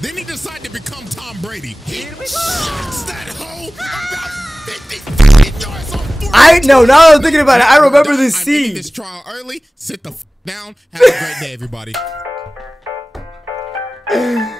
Then he decided to become Tom Brady. He shots that hoe about 50 yards on I no. Now I'm thinking about it. I remember this I scene. this trial early. Sit the f down. Have a great day, everybody.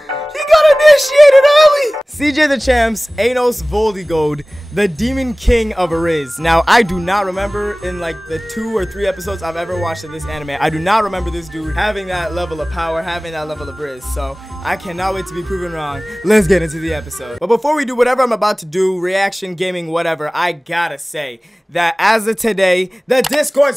Got initiated early. CJ Dachamp's, Anos Voldigoad, the Demon King of Ariz. Now, I do not remember in like the two or three episodes I've ever watched of this anime, I do not remember this dude having that level of power, having that level of Riz. So, I cannot wait to be proven wrong. Let's get into the episode. But before we do whatever I'm about to do, reaction, gaming, whatever, I gotta say that as of today, the Discord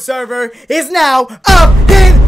server is now up in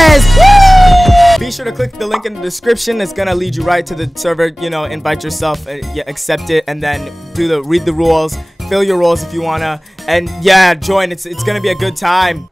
business! Woo! Be sure to click the link in the description. It's gonna lead you right to the server. You know, invite yourself, uh, accept it, and then do the read the rules, fill your roles if you wanna, and yeah, join. It's it's gonna be a good time.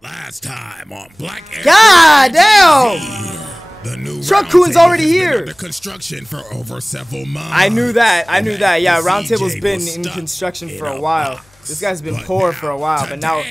Last time on Black Air. God damn! The new Truck Coon's already here. Under construction for over several months. I knew that. I knew that. Yeah, the Roundtable's CJ been in construction in for a a while. This guy's been But poor for a while, but now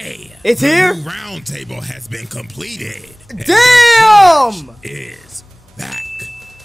it's here. new round table has been completed. Damn! Is back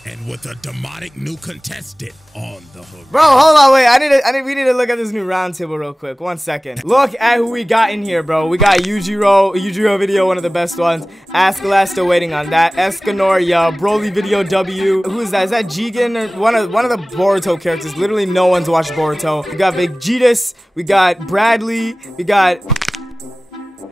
and with a demonic new contestant on the hook. Bro, hold on, wait. I need to, I need, we need to look at this new roundtable real quick. One second. Look at who we got in here, bro. We got Yujiro, Yujiro video, one of the best ones. Askala still waiting on that. Escanor, yeah. Broly video W. Who is that? Is that Jigen one of one of the Boruto characters? Literally no one's watched Boruto. We got Vegetus. We got Bradley. We got.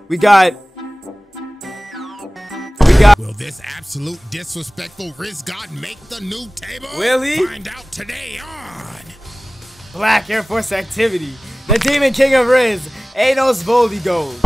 We got. We got. Will this absolute disrespectful Riz God make the new table? Will he? Find out today on. Black Air Force activity. The Demon King of Riz, Anos Voldigoad.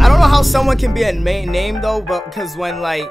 I don't know how someone can be a ma name though, but because when like,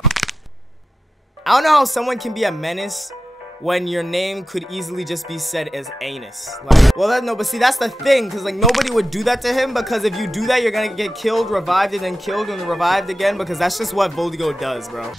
I don't know how someone can be a menace when your name could easily just be said as anus. Like, well, that, no, but see, that's the thing, because like nobody would do that to him, because if you do that, you're gonna get killed, revived, and then killed and revived again, because that's just what Voldigo does, bro.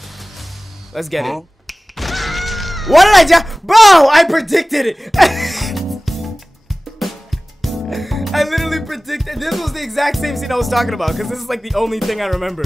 Let's get it. What did I just, bro? I predicted it. I literally predicted. This was the exact same scene I was talking about, because this is like the only thing I remember.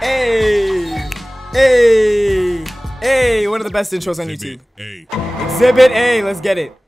Hey, hey, hey! One of the best intros on YouTube. Hey. Exhibit A. Let's get it.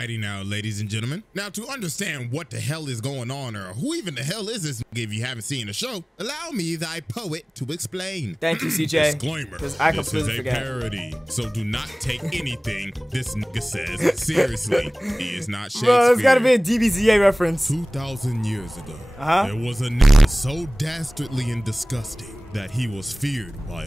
Alrighty now, ladies and gentlemen. Now, to understand what the hell is going on, or who even the hell is this nigga if you haven't seen the show, allow me, thy poet, to explain. Thank you, CJ. Disclaimer. I this is a forgot. parody, so do not take anything this nigga says seriously. He is not Shakespeare. Bro, it's gotta be a DBZA reference. 2,000 years ago, Uh-huh. there was a nigga so dastardly and disgusting that he was feared by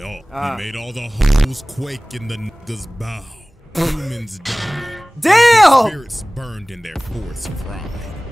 all. Uh. He made all the hoes quake in the nigga's bow. Humans died. Damn! Spirits burned in their forest fried.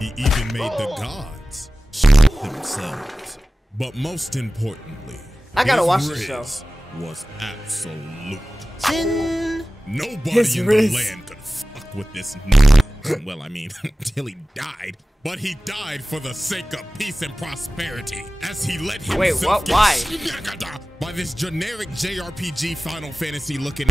He even made the oh. gods shit themselves. But most importantly, I gotta his watch this riz show. Was absolute. Chin. Nobody His in riz. the land could fuck with this nigga. well, I mean, until he died. But he died for the sake of peace and prosperity, as he let himself Wait, what? get Why? by this generic JRPG Final Fantasy looking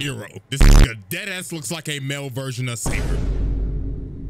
hero. This dead ass looks like a male version of Saber,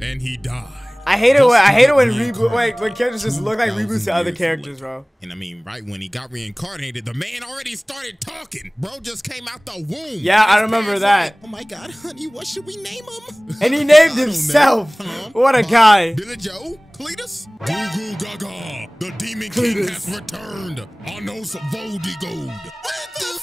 and he died. I hate it when I hate it when reboot. Wait, when characters just look like reboots to other characters, later. bro. And I mean, right when he got reincarnated, the man already started talking. Bro just came out the womb. Yeah, And I remember that. like, oh my God, honey, what should we name him? And he named himself. Huh? What a Huh? guy. Billy Joe? Cletus? Goo Goo Gaga. The Demon King has returned. Anos Voldigoad. What the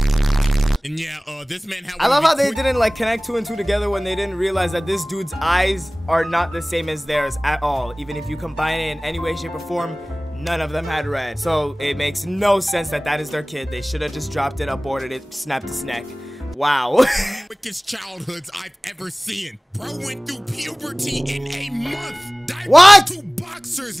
f- And yeah, uh, this man had I love how they didn't like connect two and two together when they didn't realize that this dude's eyes are not the same as theirs at all. Even if you combine it in any way, shape, or form, none of them had red. So it makes no sense that that is their kid. They should have just dropped it, aborted it, snapped its neck. Wow. quickest childhoods I've ever seen. Bro went through puberty in a month. Diapers What? To boxers,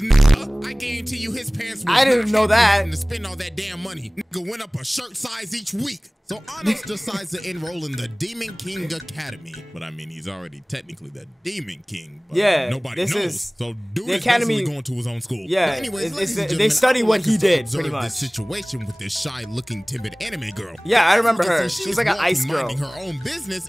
nigga. I guarantee you his parents was I didn't know that. To spend all that damn money. Nigga went up a shirt size each week. So Anos decides to enroll in the Demon King Academy. But I mean, he's already technically the Demon King. But Yeah, nobody this knows. is- so dude the is academy- going to his own school. Yeah, But anyways, it's- it's- they study what he did, pretty much. This situation with this shy-looking, timid anime girl. Yeah, I remember As you can her. see, She was she's like an ice girl. minding her own business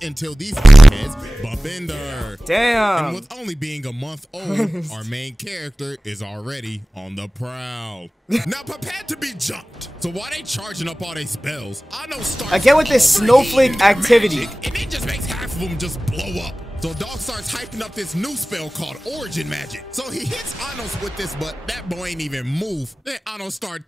until these heads bump into her. Damn. And with only being a month old, our main character is already on the prowl. now prepared to be jumped. So while they charging up all their spells, Anos starts I get with this snowflake activity. magic, and it just makes half of them just blow up. So Dog starts hyping up this new spell called Origin Magic. So he hits Anos with this, but that boy ain't even move. Then Anos start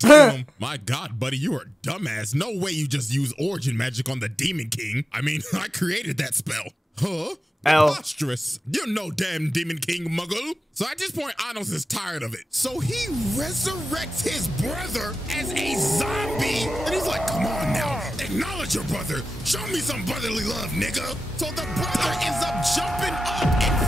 telling him, My God, buddy, you are a dumbass. No way you just use Origin Magic on the Demon King. I mean, I created that spell. Huh? L. Preposterous. You're no damn Demon King muggle. So at this point, Anos is tired of it. So he resurrects his brother as a zombie. And he's like, come on now, acknowledge your brother. Show me some brotherly love, nigga. So the brother ends up jumping up and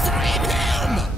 fighting him.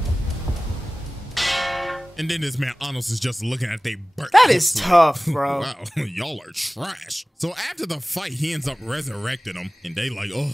And then this man Anos is just looking at they burnt. That is tough, bro. Wow, y'all are trash. So after the fight, he ends up resurrecting them, and they like, oh,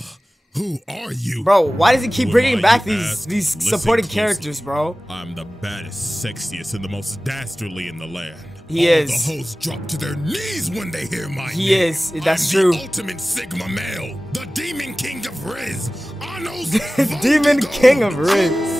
who are you? Bro, why does he keep Who bringing back these these Listen supporting closely. characters, bro? I'm the baddest, sexiest, and the most dastardly in the land. He All is. The hosts drop to their knees when they hear my He name. is. That's I'm true. The ultimate Sigma male, the Demon King of Riz, Anos Demon. King of Riz.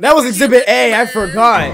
That was Exhibit A. I forgot.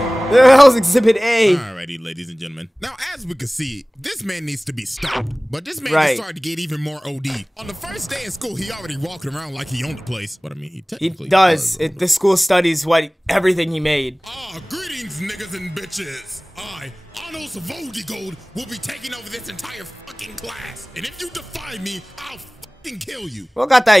That was Exhibit A. Alrighty, ladies and gentlemen. Now, as we can see, this man needs to be stopped. But this man Right. is starting to get even more OD. On the first day of school, he already walking around like he owned the place. But I mean, he technically He does. own It, the school studies what everything he made. Ah, greetings, niggas and bitches. I, Anos Voldigoad, will be taking over this entire fucking class. And if you defy me, I'll fucking kill you. Bro got that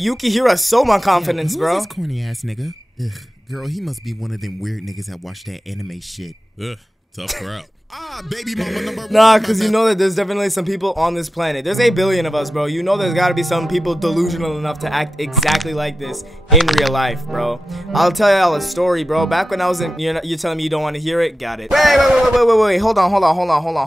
Yukihira Soma confidence, bro. corny ass nigga? Ugh, girl, he must be one of them weird niggas that watch that anime shit. Ugh, tough crowd. ah, baby mama number one. Nah, cause you know that there's definitely some people on this planet. There's 8 billion of us, bro. You know there's gotta be some people delusional enough to act exactly like this in real life, bro. I'll tell y'all a story, bro. Back when I was in, you're, not- you're telling me you don't want to hear it? Got it. Wait, wait, wait, wait, wait, wait, wait. Hold on, hold on, hold on, hold on,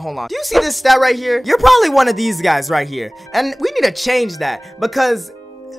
hold on. Do you see this stat right here? You're probably one of these guys right here. And we need to change that because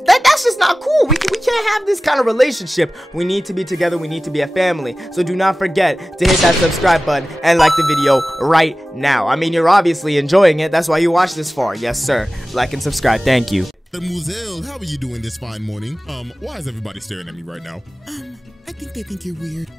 that, that's just not cool. We, we can't have this kind of relationship. We need to be together. We need to be a family. So do not forget to hit that subscribe button and like the video right now. I mean, you're obviously enjoying it. That's why you watched this far. Yes, sir. Like and subscribe. Thank you. The Muzel, how are you doing this fine morning? Um, why is everybody staring at me right now? Um, I think they think you're weird.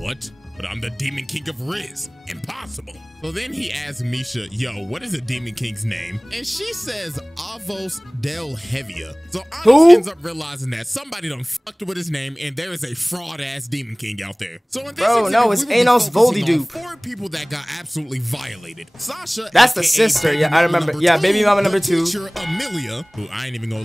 What? But I'm the Demon King of Riz. Impossible. So then he asks Misha, yo, what is the Demon King's name? And she says Avos Dilhevia. So Anos Who? ends up realizing that somebody done fucked with his name and there is a fraud ass Demon King out there. So in this Bro, no, it's we will be Anos on Four people that got absolutely violated. Sasha, That's the sister. Yeah, I remember. Yeah, two, baby mama number two. teacher, Amelia, who I ain't even gonna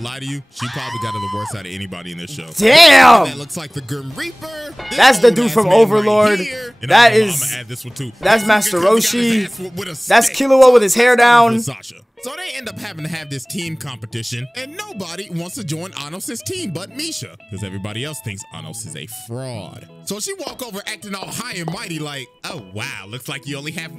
lie to you, she probably got the worst out of anybody in this show. Damn. That looks like the Grim Reaper. This That's the dude from right Overlord. And That I'm- is- I'ma add this one too. that's Master nigga got his Roshi. That's. Killua with his hair down. Sasha. So they end up having to have this team competition, and nobody wants to join Anos' team but Misha, because everybody else thinks Anos is a fraud. So she walk over acting all high and mighty like, oh wow, looks like you only have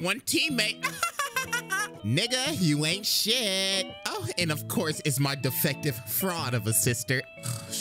one teammate. Nigga, you ain't shit. Oh, and of course, it's my defective fraud of a sister.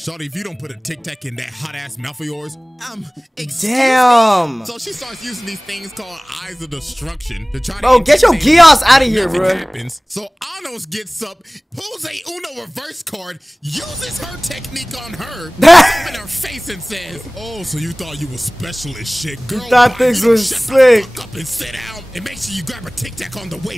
Shorty, if you don't put a tic tac in that hot ass mouth of yours, um, me? Damn. So she starts using these things called eyes of destruction to try to. Bro, get your Gios out of here, bro. happens. So Anos gets up, pulls a Uno reverse card, uses her technique on her, in her face and says, "Oh, so you thought you were special as shit, girl? thought Why things you was slick." fuck up and sit down, and make sure you grab a tic tac on the way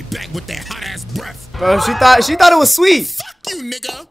back with that hot ass breath. Bro, she thought she thought it was sweet. Fuck you, nigga."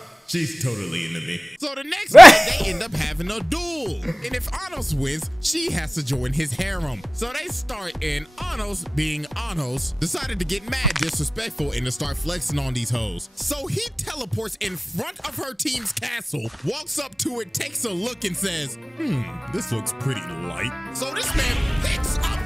She's totally into me. So the next day, they end up having a duel. And if Anos wins, she has to join his harem. So they start, and Anos, being Anos, decided to get mad, disrespectful, and to start flexing on these hoes. So he teleports in front of her team's castle, walks up to it, takes a look, and says, Hmm, this looks pretty light. So this man picks up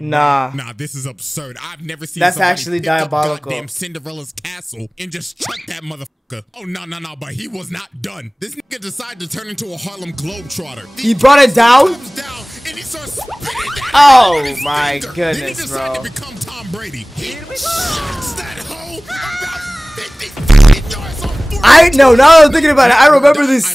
Nah. Nah, this is absurd. I've never seen That's actually diabolical. goddamn Cinderella's castle and just chuck that motherfucker. Oh no, no, no! But he was not done. This nigga decided to turn into a Harlem Globetrotter. He brought it down? Down and he starts spinning Oh, my finger. Then he goodness, decided bro. to become Tom Brady. He shocks that hoe about 50 fucking yards on fourth I no. Now that I'm thinking about it, I remember this I'm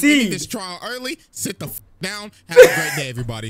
scene. this trial early. Sit the f down. Have a great day, everybody.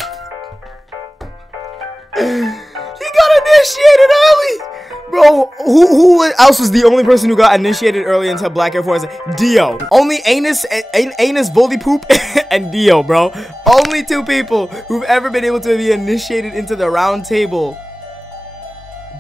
He got initiated early. Bro, who who else was the only person who got initiated early into Black Air Force? Dio. Only Anus, An- Anus Voldy Poop, and Dio, bro. Only two people who've ever been able to be initiated into the round table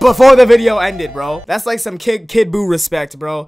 before the video ended, bro. That's like some kid kid boo respect, bro.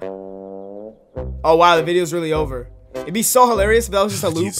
Oh wow, the video's really over. It'd be so hilarious if that was just a loop.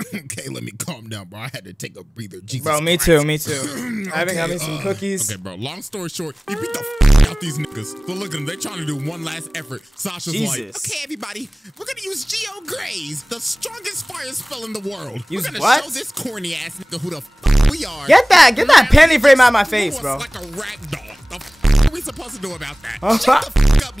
okay, let me calm down, bro. I had to take a breather. Jesus Bro, me Christ. too, me too. I haven't got me some uh, cookies. Okay, bro. Long story short, he beat the f- out these niggas. So look at them. They're trying to do one last effort. Sasha's like, okay, everybody, we're gonna use Geo Graze, the strongest fire spell in the world. Use we're gonna what? show this corny ass nigga who the f- we are. Get that, get that panty frame out of my face, bro. Like a rag doll. The f- are we supposed to do about that? Uh-huh. Shut the f- up,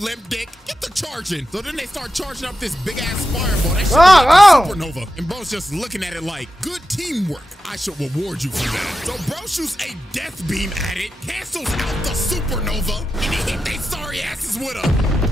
limp dick. Get the charging. So then they start charging up this big ass fireball. That shit Wrong, like a wrong. supernova. And bro's just looking at it like, good teamwork. I should reward you for that. So bro shoots a death beam at it, cancels out the supernova, and he hit they sorry asses with a.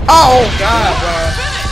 Oh god, bro.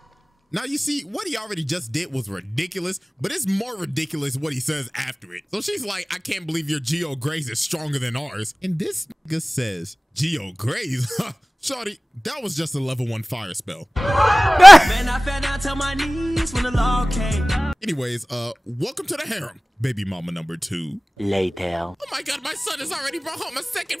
Now you see, what he already just did was ridiculous, but it's more ridiculous what he says after it. So she's like, I can't believe your Geo Graze is stronger than ours. And this nigga says, Geo Graze? Shorty, that was just a level one fire spell. Man, I fell down to my knees when the law came. Anyways, uh, welcome to the harem, baby mama number two. Later. Oh my god, my son has already brought home a second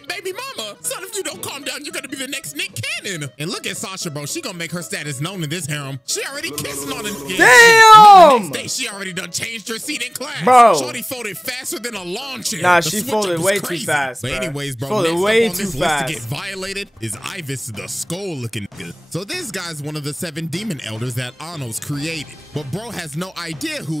baby mama. Son, if you don't calm down, you're gonna be the next Nick Cannon. And look at Sasha, bro. She gonna make her status known in this harem. She already kissing on it. Damn! Next day, she already done changed her seat in class. Bro. Shorty folded faster than a lawn chair. Nah, The she folded up was way too fast, But bro. anyways, bro, Folded next way up on too this fast. list to get violated is Ivis, the skull-looking nigga. So this guy's one of the seven demon elders that Anos created. But bro has no idea who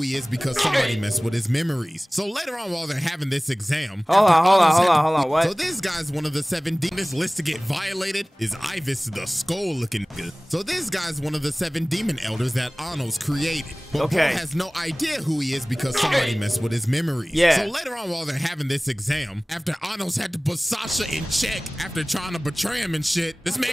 he is because somebody messed with his memories. So later on, while they're having this exam, Hold on, hold on, hold on, hold on, what? So this guy's one of the seven demons list to get violated is Ivis, the skull-looking nigga. So this guy's one of the seven demon elders that Anos created. But Okay. bro has no idea who he is because somebody messed with his memories. Yeah. So later on, while they're having this exam, after Anos had to put Sasha in check after trying to betray him and shit, this man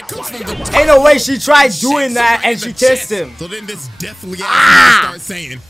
comes from the Ain't no way she tried doing that right and she kissed him. So then this deathly ass Ah! man starts saying,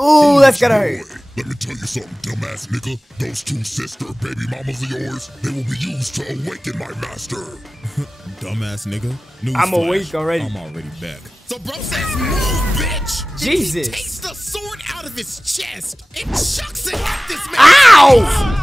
Ooh, that's gonna hurt. Let me tell you something, dumbass nigga. Those two sister baby mamas of yours, they will be used to awaken my master. dumbass nigga. News I'm flash, awake already. I'm already back. So bro says, move, bitch. Jesus. He takes the sword out of his chest and chucks it at this man. Ow!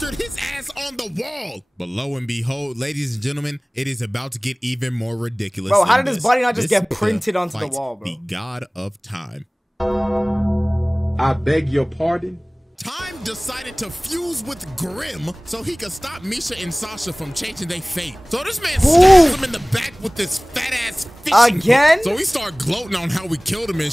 Bro plastered his ass on the wall. But lo and behold, ladies and gentlemen, it is about to get even more ridiculous. Bro, how than did his this. body not just This get printed onto the wall, bro? The god of time. I beg your pardon? Time decided to fuse with Grim so he could stop Misha and Sasha from changing their fate. So this man stabs him in the back with this fat ass fishing hook. Again? So we start gloating on how we killed him and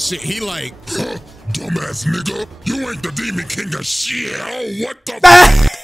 shit. He like, Huh, dumbass nigga. You ain't the demon king of shit. Oh, what the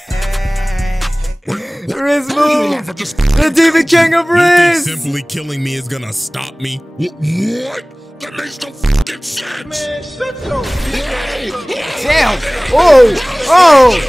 Wait, what? Riz move. laugh at this- The Demon King of you think Riz! simply killing me is gonna stop me? Wh- What? That makes no fucking sense. Damn! Oh! Oh!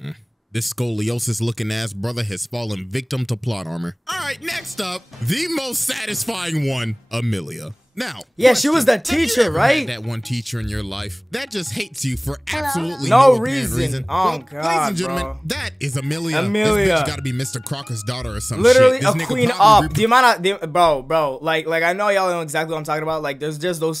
This scoliosis looking ass brother has fallen victim to plot armor. All right, next up, the most satisfying one, Amelia. Now, Yeah, she was the have you teacher, right? had That one teacher in your life that just hates you for absolutely No no, reason. reason. Oh, well, ladies and gentlemen, bro. that is Amelia. Amelia. This bitch got to be Mr. Crocker's daughter or some Literally shit. This a queen probably up. The amount of the, bro, bro, like, like I know y'all know exactly what I'm talking about. Like, there's just those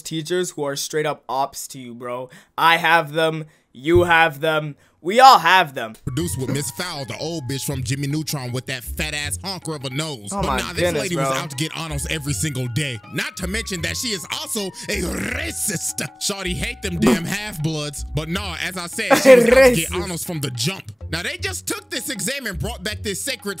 teachers who are straight up ops to you, bro. I have them. You have them. We all have them. produced with Miss Fowl, the old bitch from Jimmy Neutron with that fat ass honker of a nose. Oh but my nah, this goodness, lady bro. was out to get Anos every single day. Not to mention that she is also a racist. Shawty hate them damn half bloods. But nah, as I said, she was out to get Racist. Anos from the jump. Now they just took this exam and brought back this sacred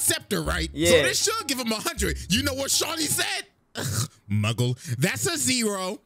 scepter, right? Yeah. So Yeah. this should give him a hundred. You know what Shawty said? Muggle. That's a zero.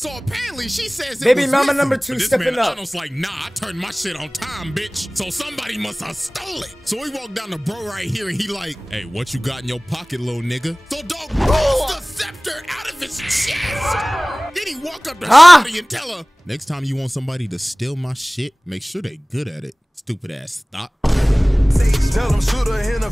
So apparently she says it Baby was mama number two this stepping man up. Arnold's like, nah, I turned my shit on time, bitch. So somebody must have stole it. So we walk down the bro right here and he like, hey, what you got in your pocket, little nigga? So dog pulls the scepter out of his chest. Then he walk up to Ah! somebody and tell her, next time you want somebody to steal my shit, make sure they good at it. Stupid ass thought.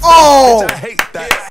Oh!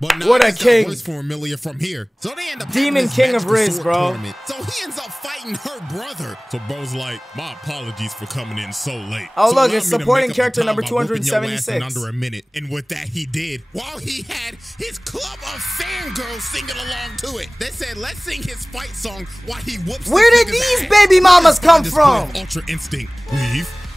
But now What a king. worse for Amelia from here. So they end up Demon king of magical Riz, bro. tournament. So he ends up fighting her brother. So bro's like, my apologies for coming in so late. Oh, So look, it's supporting make up the character number by whooping your ass 276. In under a minute. And with that, he did. While he had his club of fangirls singing along to it. They said, let's sing his fight song while he whoops. Where did these baby mamas come This play of from? Ultra instinct. Weave.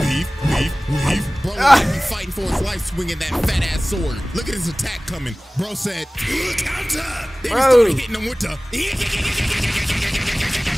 Weave, weave, weave. Bro, Ah. fighting for his life, swinging that fat ass sword. Look at his attack coming. Bro said, counter. Then Bro. he started hitting him with the.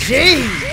Jeez.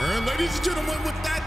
And ladies and gentlemen, with that,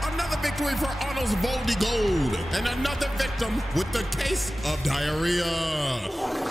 victory for Arnold's Voldy Gold. And another victim with the case of diarrhea.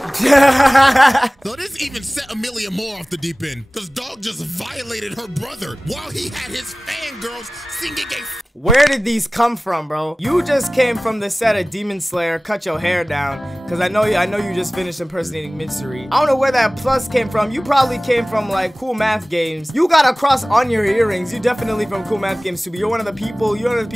So this even set Amelia more off the deep end. Because Dog just violated her brother while he had his fangirls singing a Where did these come from, bro? You just came from the set of Demon Slayer, cut your hair down, cause I know you. I know you just finished impersonating Mitsuri. I don't know where that plus came from. You probably came from like cool math games. You got a cross on your earrings. You definitely from cool math games too. But you're one of the people. You're one of the people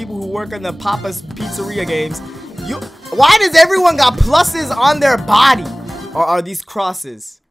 people who work in the Papa's Pizzeria games. You, why does everyone got pluses on their body? Or are these crosses?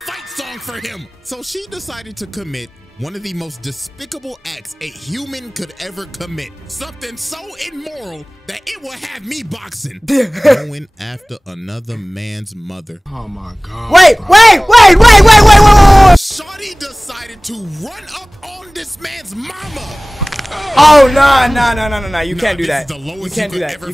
Fight song for him. So she decided to commit one of the most despicable acts a human could ever commit. Something so immoral that it will have me boxing. Going after another man's mother. Oh my god. Wait, bro. wait, wait, wait, wait, wait, wait, wait. Shawty decided to run up on this man's mama. Oh no no no no no no! You can't do that. You can't do that. You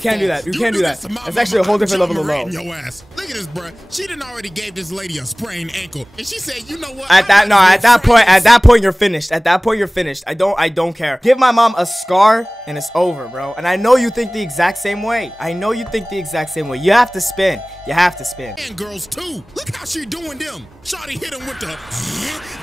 can't do that. You can't do that. That's actually a whole different level of low. Your ass. Look at this, bruh. She didn't already gave this lady a sprained ankle, and she said, "You know what? At that no, at that point, at that point, you're finished. At that point, you're finished. I don't, I don't care. Give my mom a scar, and it's over, bro. And I know you think the exact same way. I know you think the exact same way. You have to spin. You have to spin. and girls too. Look how she doing them. Shawty hit him with the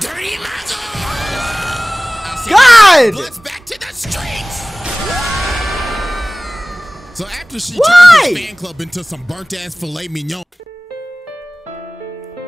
dirty muzzle. I God! Let's back to the streets. So after she Why? turned his fan club into some burnt ass filet mignon,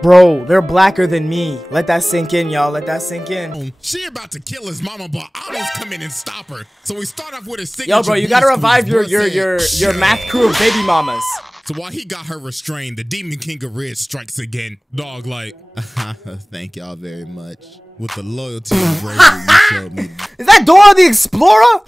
Bro, they're blacker than me. Let that sink in, y'all. Let that sink in. she about to kill his mama, but Otto's come in and stop her. So we start off with a signature. Yo, bro, you gotta revive your your your your math crew of baby mamas. So while he got her restrained, the Demon King of Red strikes again. Dog like, thank y'all very much. With the loyalty and bravery you showed me. Is that Dora the Explorer?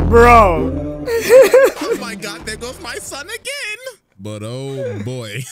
Bro. oh my god, there goes my son again. But oh boy.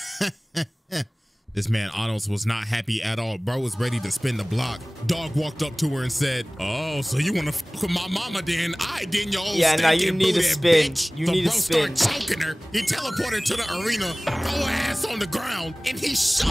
This man Otto's was not happy at all. Bro was ready to spin the block. Dog walked up to her and said, "Oh, so you want to fuck with my mama? Then I did your old Yeah, now you need to spin. Bitch. You so need to bro spin. started choking her. He teleported to the arena, throw her ass on the ground, and he shot.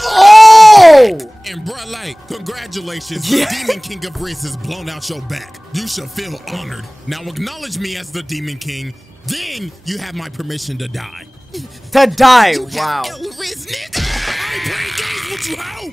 Oh! And bro, like, congratulations, Yeah. the Demon King of Riz has blown out your back. You should feel honored. Now acknowledge me as the Demon King. Then you have my permission to die. To die. You Wow. have El Riz, nigga. I ain't playing games with you, hoe.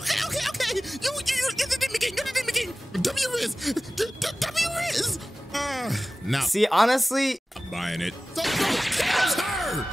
okay, okay, okay. You, you, you, you're the. You're the. W Riz. D- D- W Riz. Uh, now See, honestly, I'm buying it. So kills her.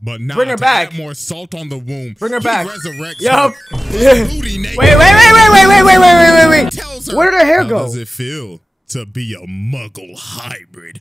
But now Bring her back. more salt on the wound. Bring her he back. Resurrects Yup. Yeah. Booty. Wait, wait, wait, wait, wait, wait, wait, wait, wait, wait, wait. Tells her, Where did her hair How go? does it feel to be a Muggle hybrid?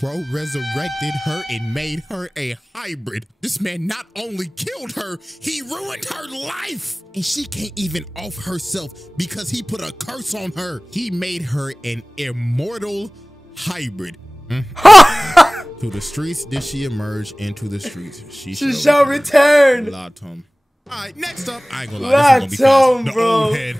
Bro resurrected her and made her a hybrid. This man not only killed her, he ruined her life. And she can't even off herself because he put a curse on her. He made her an immortal hybrid. Mm. to the streets did she emerge into the streets. She, She shall return. Latom. All right, next up, I ain't gonna lie, this is gonna be fast. The bro. old head.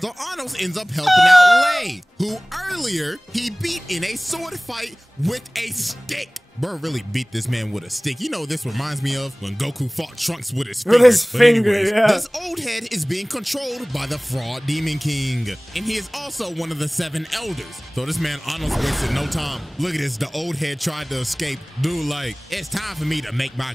So Arnold ends up helping out Lay. Who earlier he beat in a sword fight with a stick. Bro really beat this man with a stick. You know this reminds me of when Goku fought Trunks with his With his finger, yeah. This old head is being controlled by the fraud Demon King. And he is also one of the seven elders. So this man almost wasted no time. Look at this. The old head tried to escape. Dude, like, it's time for me to make my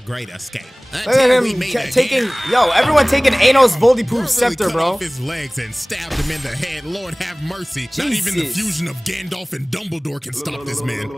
great escape. Look at him taking, yo, everyone taking Anos Voldy Bro Poop's really scepter, bro. his legs and stabbed him in the head. Lord have mercy. Not even the fusion of Gandalf and Dumbledore can stop this man.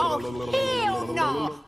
Oh,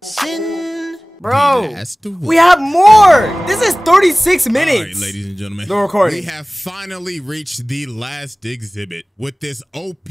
Bro, That's the we have more. This is 36 All right, minutes. ladies and gentlemen. The recording. We have finally reached the last exhibit with this OP,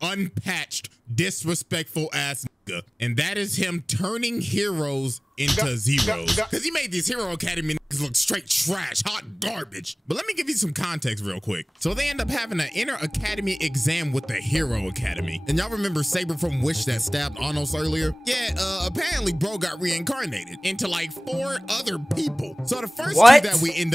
unpatched, disrespectful ass nigga. And that is him turning heroes into zeros. Because he made these Hero Academy niggas look straight trash, hot garbage. But let me give you some context real quick. So they end up having an inner academy exam with the Hero Academy. And y'all remember Saber from Wish that stabbed Anos earlier? Yeah, uh, apparently bro got reincarnated into like four other people. So the first What? two that we end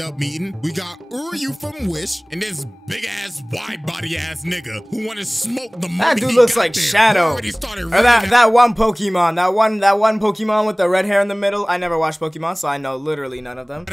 up meeting, we got Uryu from Wish and this big ass, wide body ass nigga who wanted to smoke the That dude looks like there. Shadow. Or that that one Pokemon, that one that one Pokemon with the red hair in the middle. I never watched Pokemon, so I know literally none of them.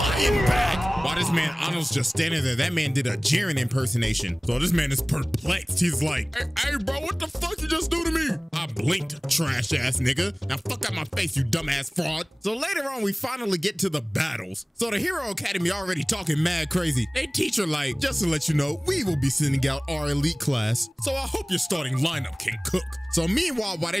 Flying back. This man Arnold's just standing there, that man did a Jiren impersonation. So this man is perplexed. He's like, hey, hey, bro, what the fuck you just do to me? I blinked, trash ass nigga. Now fuck out my face, you dumbass fraud. So later on, we finally get to the battles. So the Hero Academy already talking mad crazy. They teacher like, just to let you know, we will be sending out our elite class. So I hope your starting lineup can cook. So meanwhile, while they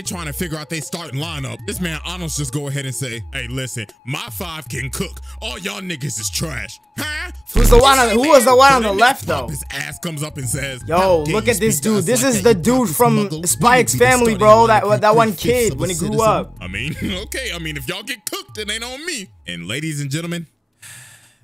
trying to figure out their starting lineup, this man Arnold's just go ahead and say, hey, listen, my five can cook. All y'all niggas is trash. Huh? Who's the one on- who was the one on the left, though? His ass comes up and says, Yo, look at this dude. This is the dude from. Spike's will be the family, bro. That- that one kid when he grew citizen." up. I mean, okay. I mean, if y'all get cooked, it ain't on me. And ladies and gentlemen,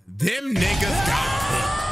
them niggas got.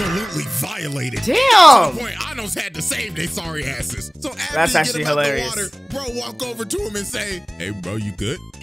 Absolutely violated. Damn. To the point Anos had to save their sorry asses. So after That's actually get him out hilarious. The water, bro, walk over to him and say, "Hey, bro, you good?"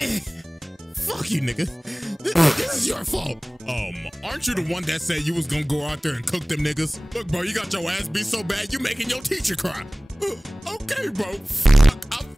Fuck you, nigga. This, is your fault. Um, aren't you the one that said you was gonna go out there and cook them niggas? Look, bro, you got your ass beat so bad you making your teacher cry. Uh, okay, bro. Fuck, fucking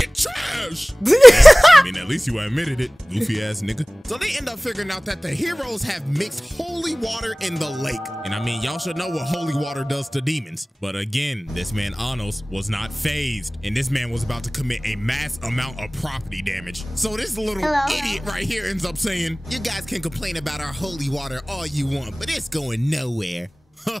trash. I mean, at least you admitted it, goofy ass nigga. So they end up figuring out that the heroes have mixed holy water in the lake. And I mean, y'all should know what holy water does to demons. But again, this man Anos was not phased. And this man was about to commit a mass amount of property damage. So this little idiot right here ends up saying, You guys can complain about our holy water all you want, but it's going nowhere. Huh.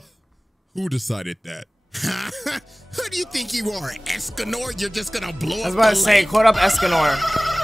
Who decided that? Who do you think you are, Escanor? You're just gonna blow up. I was about to say, lake? quote up Escanor.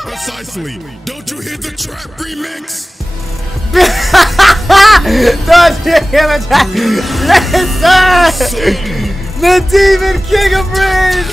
Precisely. Don't you hear the trap remix? Don't you hear the? Yes, sir! The Demon King of Riz!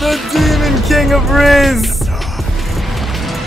The Demon King of Riz!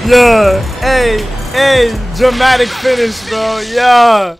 Yeah, hey, hey, dramatic finish, bro, yeah.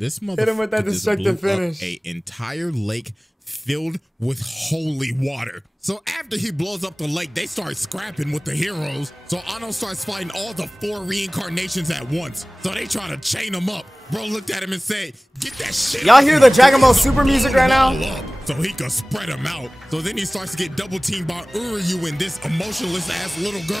This motherfucker Hit him with that destructive finish. A entire lake filled with holy water. So after he blows up the lake, they start scrapping with the heroes. So Ano starts fighting all the four reincarnations at once. So they try to chain him up. Bro looked at him and said, "Get that shit." Y'all hear the Dragon Ball Super music right now? up So he could spread them out. So then he starts to get double teamed by Uryu and this emotionless ass little girl.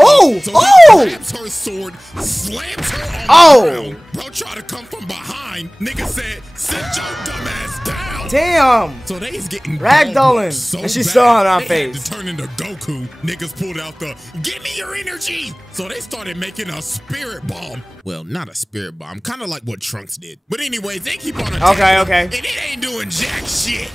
Oh! So Oh! he grabs her sword, slams her on Oh! the ground. Bro try to come from behind. Nigga said, "Sit your dumb ass down." Damn! So they is getting Ragdolling. So And she's still on our they had face. to turn into Goku. Niggas pulled out the "Give me your energy." So they started making a spirit bomb. Well, not a spirit bomb, kind of like what Trunks did. But anyways, they keep on attacking Okay, okay. and it ain't doing jack shit.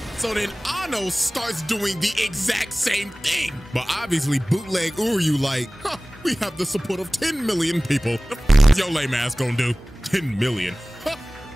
So then Ano starts doing the exact same thing. But obviously, bootleg Uryu like, huh, we have the support of 10 million people. The your lame ass gonna do? 10 million?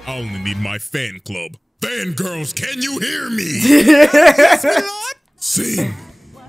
I only need my fan club. Fangirls, can you hear me? yes, my lord. Sing.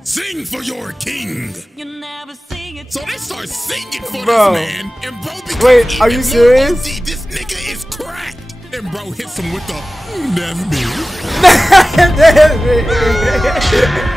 Sing for your king. You never sing it. So they start singing for Bro. this man, and bro becomes Wait, are you serious? OD. This nigga is cracked. And bro hits him with the "Mm, that's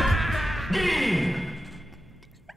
me.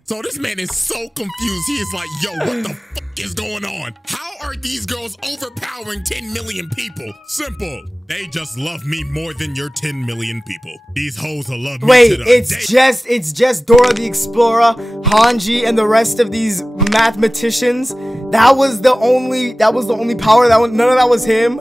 So this man is so confused. He is like, yo, what the fuck is going on? How are these girls overpowering 10 million people? Simple. They just love me more than your 10 million people. These hoes will love me Wait, to the it's day- just it's just Dora the Explorer, Hanji, and the rest of these mathematicians. That was the only that was the only power that was, none of that was him.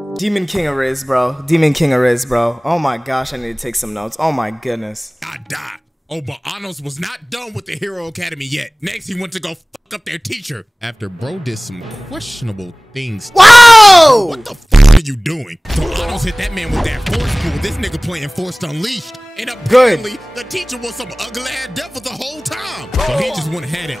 Demon King of Riz, bro. Demon King of Riz, bro. Oh my gosh, I need to take some notes. Oh my goodness. God die. Oh, but Anos was not done with the Hero Academy yet. Next, he went to go fuck up their teacher. After bro did some questionable things. Whoa! What the fuck are you doing? So Anos hit that man with that force pool. This nigga playing Force Unleashed. And apparently, the teacher was some ugly ass devil the whole time. So he just went ahead and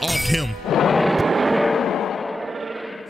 offed him.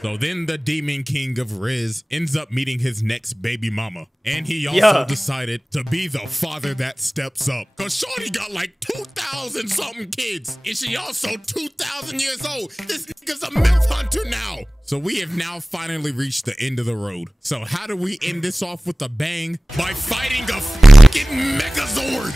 So then the Demon King of Riz ends up meeting his next baby mama. And he also Yeah. decided to be the father that steps up. Cause Shorty got like 2,000 something kids. And she also 2,000 years old. This nigga's a MILF hunter now. So we have now finally reached the end of the road. So how do we end this off with a bang? By fighting a fucking Megazord.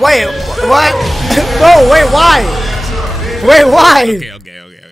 Wait, what? no, wait, why? Wait, why? Okay, okay, okay,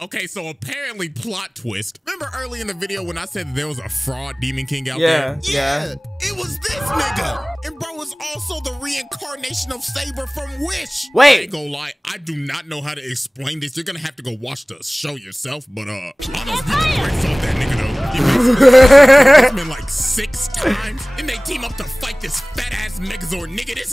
okay. So apparently plot twist. Remember early in the video when I said there was a fraud Demon King out Yeah, there? yeah. yeah. It was this nigga. And bro was also the reincarnation of Saber from Wish. Wait. I ain't gonna lie, I do not know how to explain this. You're gonna have to go watch the show yourself, but uh Anos beat the brakes off that nigga though. Makes him like six times. And they team up to fight this fat ass Megazord. Nigga, this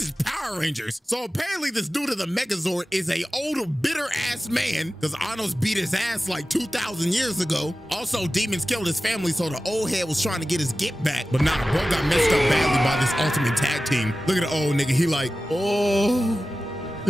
is Power Rangers. So apparently this dude of the Megazord is a old bitter ass man. Because Anos beat his ass like 2,000 years ago. Also, demons killed his family, so the old head was trying to get his get back. But nah, bro got messed up badly by this ultimate tag team. Look at the old nigga. He like, oh.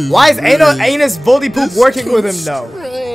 Why is Ano, Anus Voldypoop It's working with him though?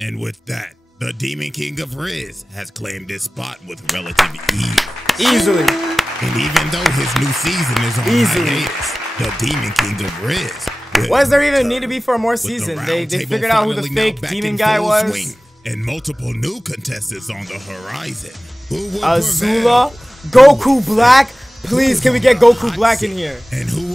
And with that, the Demon King of Riz has claimed his spot with relative ease. Easily. And even though his new season is on Easily. hiatus, the Demon King of Riz. Why does there even need to be for more with the They they figured out who the fake demon guy was. swing, and multiple new contestants on the horizon. Who will Azula? Goku Black. Please, can we get Goku Black in here? And who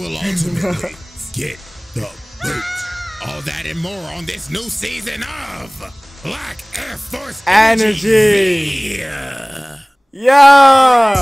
will ultimately get? All that and more on this new season of Black Air Force Energy. Yeah. Yeah.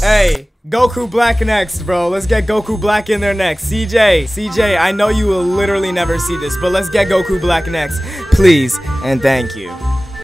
Hey, Goku Black next, bro. Let's get Goku Black in there next. CJ, CJ, I know you will literally never see this, but let's get Goku Black next. Please and thank you.